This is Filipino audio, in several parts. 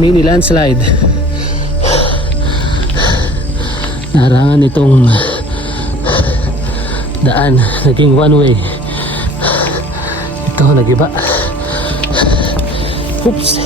mini landslide. Narangan itong daan, naging one way. Ito, nagiba. Oops.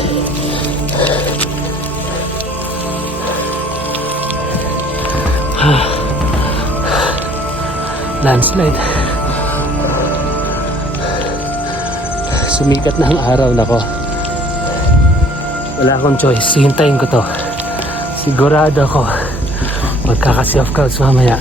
Landslide. Sumikat na ang araw na ko. Wala akong choice. Hintayin ko to. Sigurado ako. Magkakasi of clouds mamaya.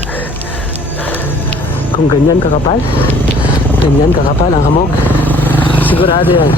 Kung ganyan kakapal, ganyan kakapal ang hamog. Sigurado yan.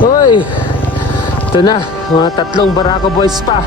Hoy! Ito na, mga tatlong Barako boys pa.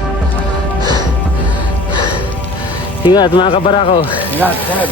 Ingat mga kabarako. Ingat, ingat.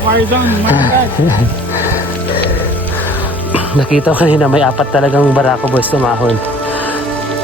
Fire down, my Nakita ko kanina may apat talagang Barako boys tumahon.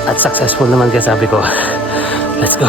At successful naman kaya sabi ko, let's go.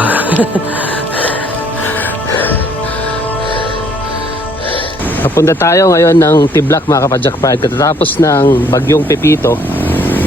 Papunta tayo ngayon ng Tiblak mga kapadyak pride. Katatapos ng bagyong Pepito,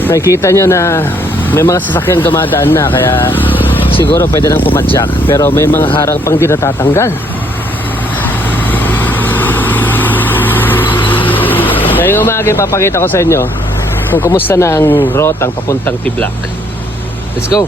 nakikita nyo na may mga sasakyang dumadaan na kaya siguro pwede nang pumadyak. Pero may mga harang pang di natatanggal. Ngayong umaga papakita ko sa inyo kung kumusta ang rotang papuntang Tiblak. Let's go!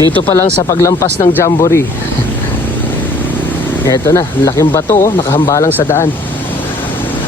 Dito pa lang sa paglampas ng Jamboree. Eto na, laking bato oh, nakahambalang sa daan.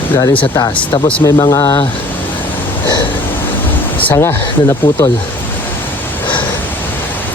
Galing sa taas. Tapos may mga sanga na naputol.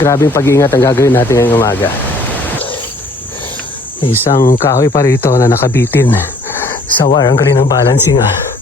Grabing pag-iingat ang gagawin natin ngayong umaga. Isang kahoy pa rito na nakabitin sa wire. Ang galing ng balancing ah.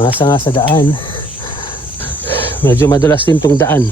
Mga sanga sa daan. Medyo madulas din tong daan.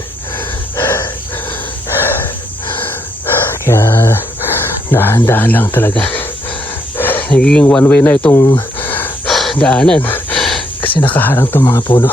Kaya dahan-dahan lang talaga. Nagiging one way na itong daanan kasi nakaharang tong mga puno.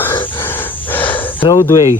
Roadway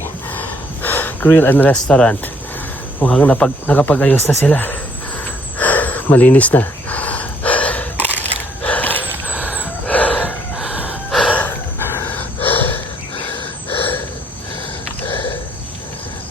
Grill and Restaurant. Mukhang napag, nakapag-ayos na sila. Malinis na.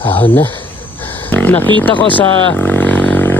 Ahon na. Nakita ko sa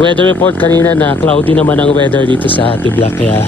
weather report kanina na cloudy naman ang weather dito sa Tiblak kaya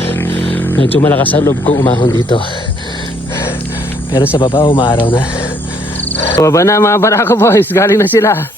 medyo malakas ang loob kong umahon dito. Pero sa baba umaaraw na. Baba na mga barako boys, galing na sila.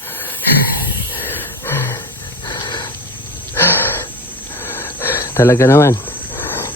Talaga naman,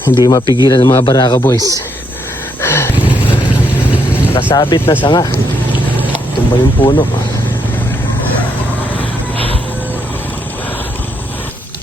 hindi mapigilan ng mga barako boys. Kasabit na sanga. Tumba yung puno.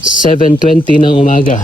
7.20 ng umaga.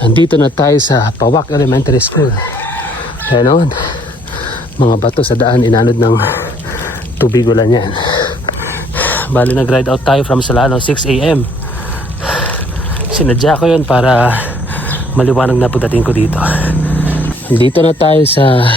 Andito na tayo sa Pawak Elementary School. Ganon. Mga bato sa daan inanod ng tubig ulan yan. Bali nag-ride out tayo from Solano 6 a.m. Sinadya ko yun para maliwanag na pagdating ko dito. Dito na tayo sa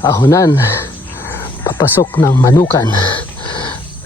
Ahunan. Papasok ng Manukan.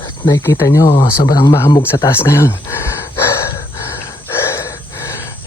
At nakikita nyo sobrang mahamog sa taas ngayon.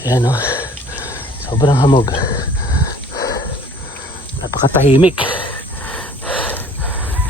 Ayan o. Sobrang hamog. Napakatahimik.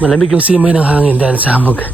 Malamig yung simoy ng hangin dahil sa hamog.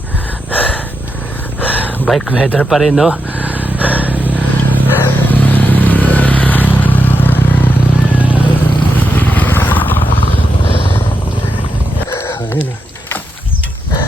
Bike weather pa rin, no?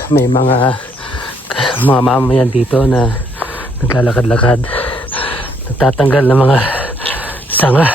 May mga mga mamayan dito na naglalakad-lakad nagtatanggal ng mga sanga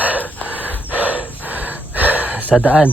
sa daan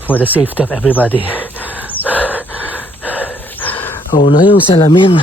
for the safety of everybody. Oh no, yung salamin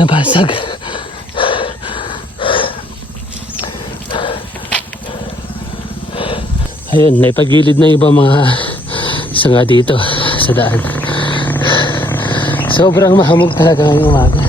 nabasag. Ayun, naipagilid na iba mga sanga dito sa daan. Sobrang mahamog talaga ngayong umaga.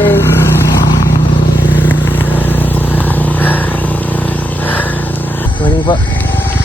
Morning. Morning po.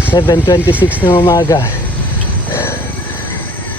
7.26 ng umaga.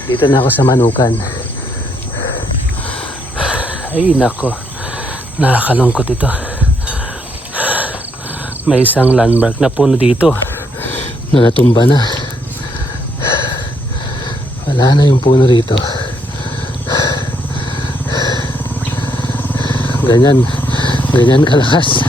Dito na ako sa Manukan. Ay, nako. Nakakalungkot ito. may isang landmark na puno dito na natumba na. Wala na yung puno rito. Ganyan, ganyan kalakas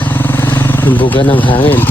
yung buga ng hangin.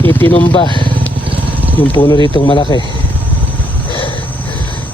Itinumba yung puno ritong malaki.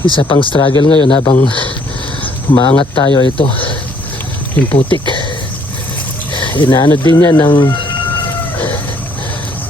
Isa pang struggle ngayon habang umaangat tayo ito. Yung putik. Inaano din yan ng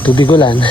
tubig ulan.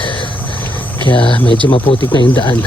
Kaya medyo maputik na yung daan.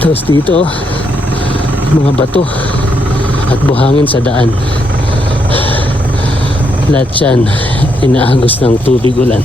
Tapos dito, mga bato at buhangin sa daan. Lahat yan, inaagos ng tubig ulan.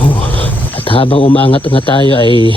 Oh. At habang umangat nga tayo ay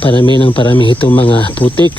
parami ng parami itong mga putik,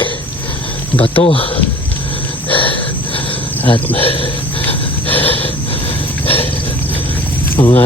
bato, at mga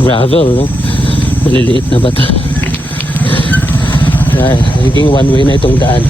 gravel, no? Maliliit na bato. Kaya naging one way na itong daan.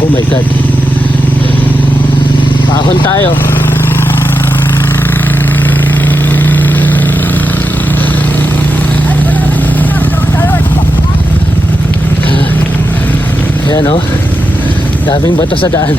Oh my God. Pahon tayo. Ayan o. Oh. Daming bato sa daan.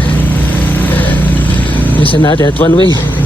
Listen natin at one way.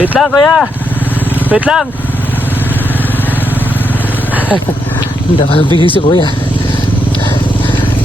Wait lang kuya! Wait lang! Ang dama ng bigay si kuya.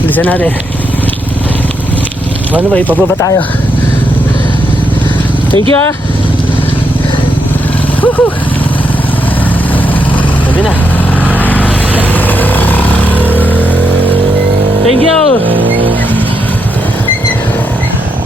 Bilisan natin. One way, pababa tayo. Thank you ah! Woohoo! Sabi na. Thank you!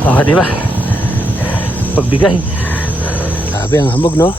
Oh, di ba? Pagbigay. Grabe ang hamog, no?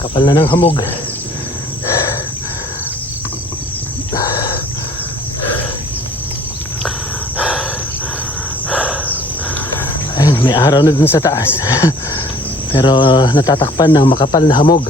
Kapal na ng hamog. Ayun, may araw na dun sa taas. Pero natatakpan ng makapal na hamog.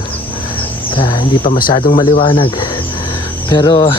Kaya hindi pa masyadong maliwanag. Pero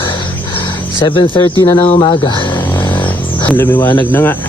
7.30 na ng umaga. Lumiwanag na nga.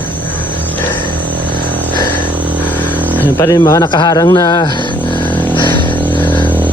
Ayun pa rin mga nakaharang na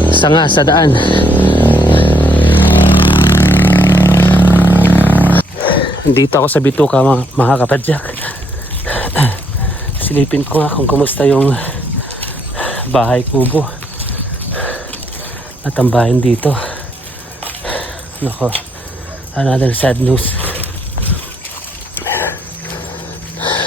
sanga sa daan. Dito ako sa Bituka mga, mga kapadyak. Silipin ko nga kung kumusta yung bahay kubo. At ang bayan dito. Nako, another sad news.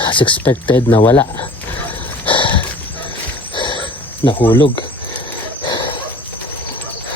As expected na wala. Nahulog.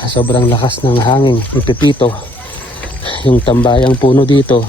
Sobrang lakas ng hangin ni. Yung tambayang puno dito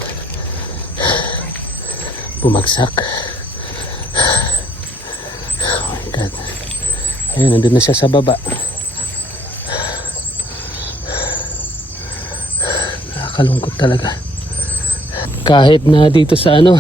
bumagsak. Oh my God. Ayun, nandun na siya sa baba. Nakakalungkot talaga. Kahit na dito sa ano,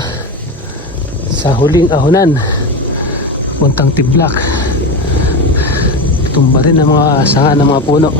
sa huling ahonan, puntang tiblak, tumba rin ang mga sanga ng mga puno,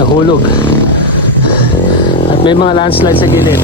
nahulog. At may mga landslide sa gilid.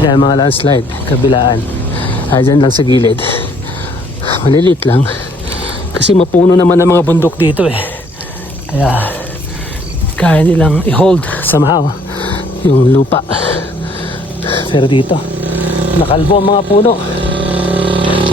Yan mga landslide, kabilaan. Dyan lang sa gilid. Malilit lang. Kasi mapuno naman ang mga bundok dito eh. Kaya kaya nilang i-hold somehow yung lupa. Pero dito, nakalbo ang mga puno.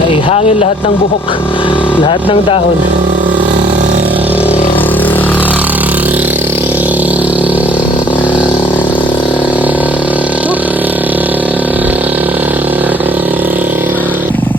Naihangin lahat ng buhok, lahat ng dahon.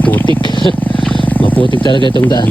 putik. Maputik talaga itong daan.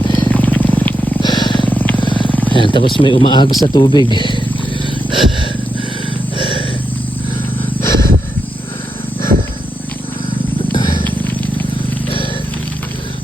Ayan, tapos may umaagos sa tubig.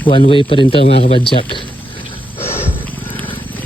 One way pa rin to mga kabadyak.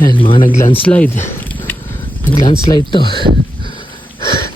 Ayan, mga nag-landslide. Nag-landslide to.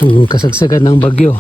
Nung kasagsagan ng bagyo.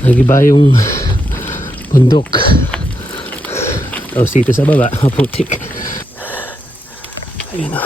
Nagiba yung bundok. Tapos dito sa baba, maputik. Ayun o.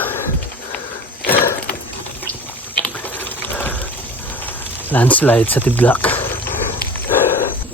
Landslide sa Tiblak.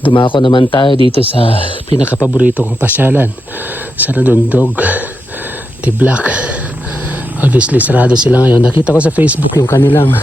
Dumako naman tayo dito sa pinakapaborito kong pasyalan sa Nadundog, Tiblak. Obviously, sarado sila ngayon. Nakita ko sa Facebook yung kanilang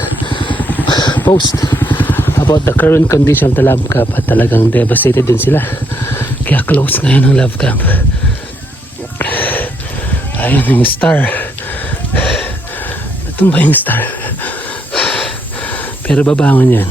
post about the current condition of the love camp at talagang devastated din sila. Kaya close ngayon ang love camp. Ayun yung star. Natumba yung star. Pero babangon yan.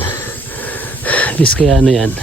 Biskayano yan.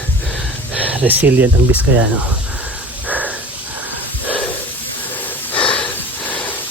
Resilient ang Biskayano.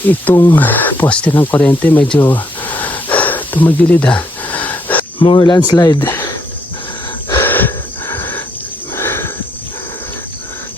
Itong poste ng kuryente medyo tumagilid ha. More landslide.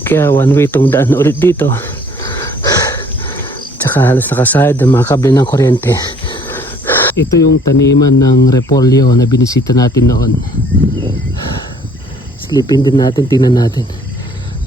Kaya one way itong daan ulit dito. Tsaka halos nakasahid ang mga kable ng kuryente. Ito yung taniman ng repolyo na binisita natin noon. Silipin din natin, tingnan natin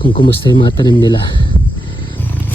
kung kumusta yung mga tanim nila.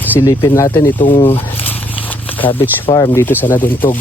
Silipin natin itong cabbage farm dito sa Naduntog.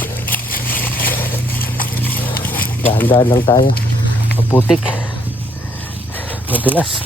Dahan-dahan lang tayo. Maputik. Madulas.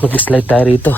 Mag-slide tayo rito.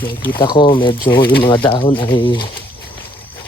Nakikita ko medyo yung mga dahon ay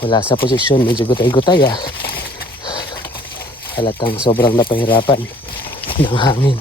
wala sa posisyon. Medyo gutay-gutay ah. Halatang sobrang napahirapan ng hangin.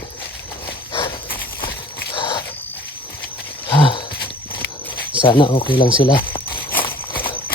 Sana okay lang sila.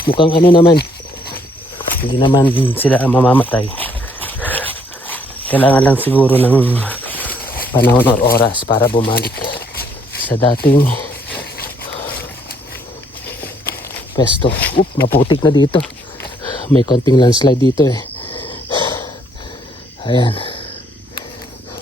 Mukhang ano naman. Hindi naman sila mamamatay. Kailangan lang siguro ng panahon or oras para bumalik sa dating pesto. Oop, maputik na dito. May konting landslide dito eh. Ayan.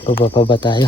Baba pa ba tayo?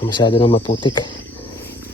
Masyado na maputik.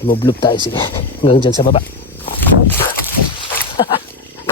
Lumublob tayo sige. Hanggang dyan sa baba.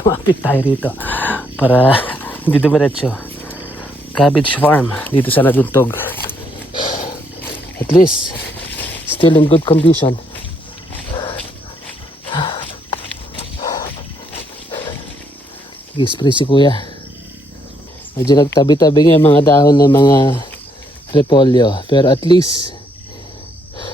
Kumapit tayo rito. Para hindi dumiretso. Cabbage farm dito sa Naduntog. At least, still in good condition. Nag-spray si kuya. Medyo nagtabi-tabi nga mga dahon ng mga repolyo. Pero at least,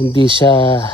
hindi siya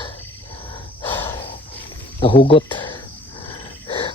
nahugot.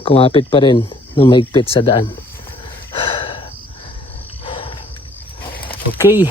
Kumapit pa rin ng mahigpit sa daan. Okay.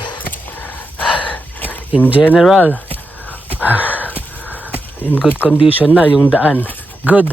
In general, in good condition na yung daan. Good.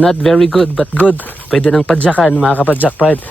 Not very good, but good. Pwede nang padyakan, mga kapadyak pride.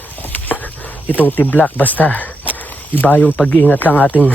Itong tiblak, basta iba yung pag-iingat lang ating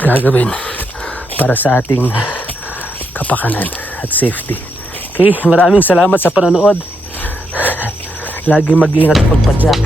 gagawin para sa ating kapakanan at safety. Okay, maraming salamat sa panonood. Lagi mag-iingat pagpadyak.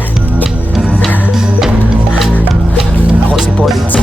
Ako si Politz.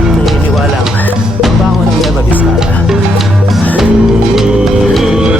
Naniniwalang mabaho ng Nueva Vizcaya.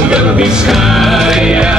Nueva Vizcaya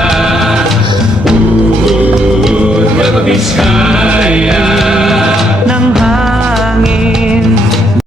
Nueva Vizcaya